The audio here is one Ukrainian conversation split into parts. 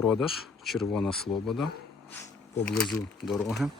продаж, червона слобода поблизу дороги.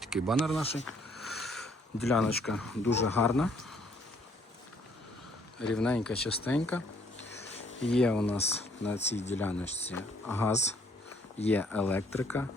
Такий банер наш. Діляночка дуже гарна, рівненька, частенька. Є у нас на цій діляночці газ, є електрика,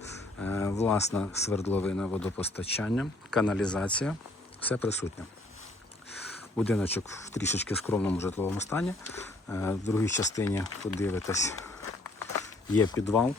е, власна свердловина водопостачання, каналізація. Все присутнє. Будиночок в трішечки скромному житловому стані. Е, В другій частині подивитесь, є підвал.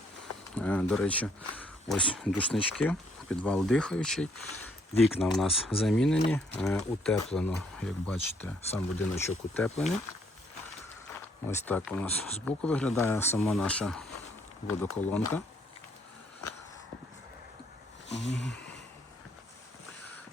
Е, До речі, ось душнички, підвал дихаючий. Вікна у нас замінені, е, утеплено, як бачите, сам будиночок утеплений. Ось так у нас збоку виглядає сама наша водоколонка.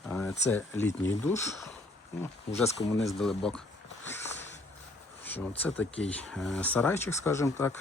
Е, Це літній душ. Ну, вже скомуниздили бок. Що це такий сарайчик, скажімо так.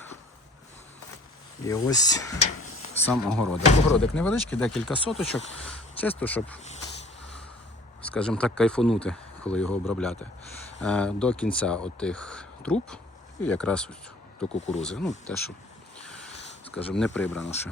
І ось сам огородик. Огородик невеличкий, декілька соточок, чисто, щоб, скажімо так, кайфанути, коли його обробляти. Е, До кінця отих труб і якраз ось до кукурузи. Ну, те, що, скажімо, не прибрано ще.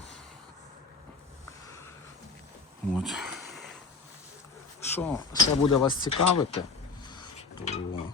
От. Що ще буде вас цікавити, то,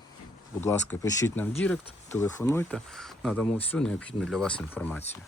будь ласка, пишіть нам в Дірект, телефонуйте, надамо всю необхідну для вас інформацію.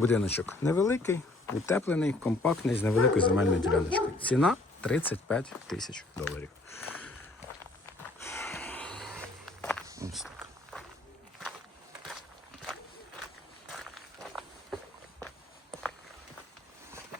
Будиночок невеликий, утеплений, компактний, з невеликою земельною діляночкою. Ціна 35 тисяч доларів. Ось так.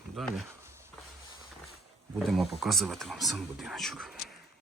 Далі будемо показувати вам сам будиночок.